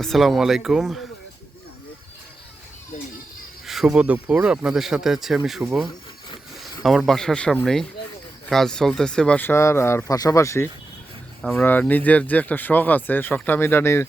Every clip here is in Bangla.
আসসালামু আলাইকুম। শুভ দুপুর। আপনাদের সাথে আছি আমি শুভ। আমার বাসার সামনেই কাজ চলতেছে বাসার, আর পাশাপাশি আমরা নিজের যে একটা শখ আছে, শখটা মিটানির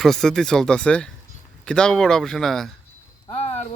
প্রস্তুতি চলতেছে। কিতাব বড় অবশ্য না আর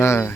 হ্যাঁ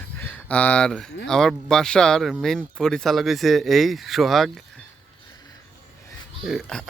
আর আমার বাসার মেইন পরিচালক হয়েছে এই সোহাগ।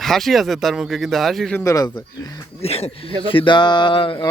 হাসি আছে তার মুখে কিন্তু হাসি সুন্দর আছে। সিধা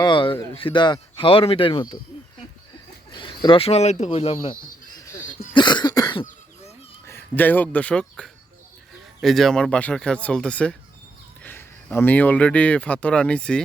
ও সিধা হাওয়ার মিঠাইয়ের মতো। রসমালাই তো কইলাম না। যাই হোক দর্শক এই যে আমার বাসার কাজ চলতেছে। আমি অলরেডি ফাতর আনিছি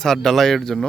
সার ডালাইয়ের জন্য।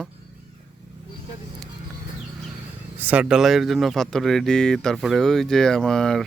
সার ডালাইয়ের জন্য পাথর রেডি তারপরে ওই যে আমার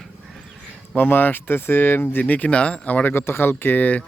মামা আসতেছেন, যিনি কিনা, আমার গতকালকে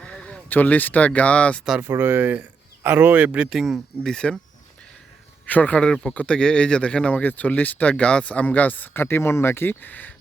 চল্লিশটা গাছ, তারপরে আরও এভরিথিং দিছেন সরকারের পক্ষ থেকে। এই যে দেখেন আমাকে চল্লিশটা গাছ, আম গাছ কাটিমন নাকি,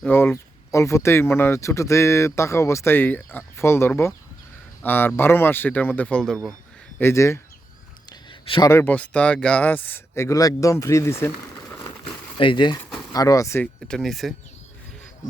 অল- অল্পতেই মানে ছোটোতে থাকা অবস্থায় ফল ধরবো, আর বারো মাস এটার মধ্যে ফল ধরবো। এই যে সারের বস্তা, গাছ, এগুলো একদম ফ্রি দিছেন। এই যে আরও আছে এটা নিচে।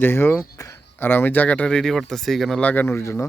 যাই হোক, আর আমি জায়গাটা রেডি করতেছি এখানে লাগানোর জন্য।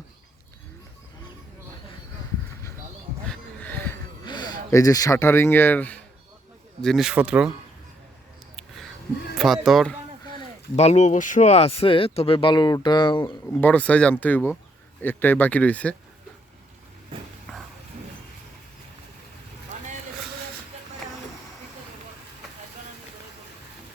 এই যে শাটারিং এর জিনিসপত্র, পাথর। বালু অবশ্য আছে, তবে বালুটা বড় সাইজ আনতে হইব, একটাই বাকি রয়েছে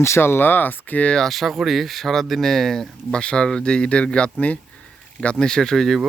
ইনশাল্লাহ আজকে আশা করি সারাদিনে বাসার যে ইটের গাঁথনি গাঁথনি শেষ হয়ে যাব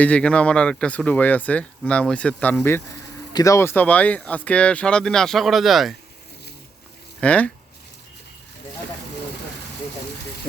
এই যে এখানে আমার আরেকটা ছোট ভাই আছে, নাম হয়েছে তানবীর কিতা অবস্থা ভাই? আজকে সারাদিনে আশা করা যায়? হ্যাঁ?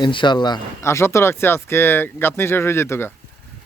ইনশাল্লাহ। আশা তো রাখছি আজকে গাঁথনি শেষ হয়ে যেত গা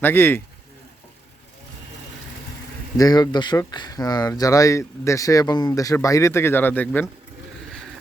নাকি? যাই হোক দর্শক, আর যারাই দেশে এবং দেশের বাইরে থেকে যারা দেখবেন,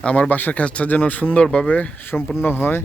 আমার বাসার কাজটা যেন সুন্দরভাবে সম্পূর্ণ হয়,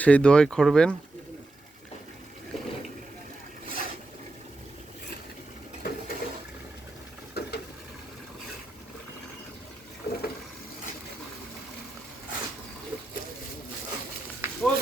সেই দোয়াই করবেন।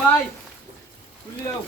ভাই দাও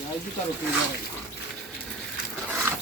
যাই কি তার তুই যাও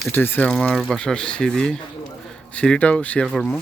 এটা হচ্ছে আমার বাসার সিঁড়ি। সিঁড়িটাও শেয়ার করব।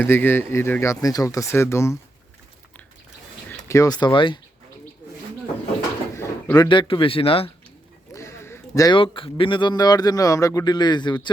এদিকে ঈদের গাঁথনি চলতেছে দুম কি অবস্থা ভাই? রোডটা একটু বেশি না? যাই হোক, বিনোদন দেওয়ার জন্য আমরা গুড্ডি লইয়েছি বুঝছ?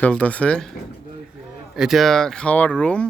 চলতেছে। এটা খাওয়ার রুম।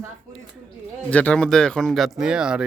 যেটার মধ্যে এখন গাঁথনি, আর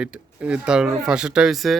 তার পাশেরটা হয়েছে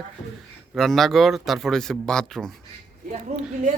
রান্নাঘর, তারপর হয়েছে বাথরুম।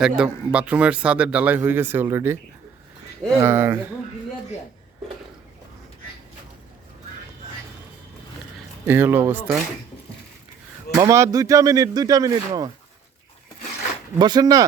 একদম বাথরুমের ছাদের ডালাই হয়ে গেছে অলরেডি আর এই হলো অবস্থা। মামা, দুইটা মিনিট দুইটা মিনিট, মামা। বসেন না।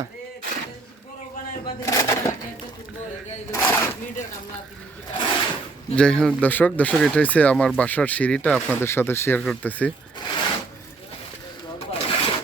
যাই হোক, দর্শক দর্শক, এটা হচ্ছে আমার বাসার সিঁড়িটা আপনাদের সাথে শেয়ার করতেছি।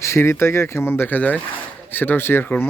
সিঁড়ি থেকে কেমন দেখা যায় সেটাও শেয়ার করব।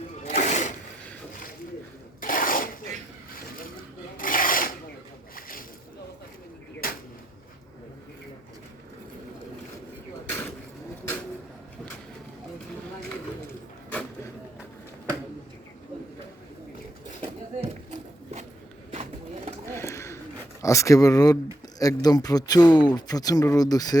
আজকে রোদ একদম প্রচুর, প্রচণ্ড রোদ উঠছে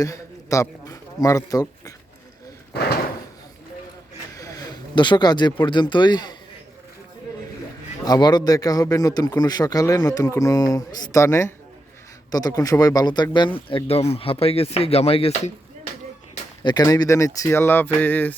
তাপ মারাত্মক। দর্শক, আজ এ পর্যন্তই। আবারও দেখা হবে নতুন কোনো সকালে, নতুন কোনো স্থানে। ততক্ষণ সবাই ভালো থাকবেন। একদম হাঁপাই গেছি, গামাই গেছি। এখানেই বিদায় নিচ্ছি। আল্লাহ হাফেজ।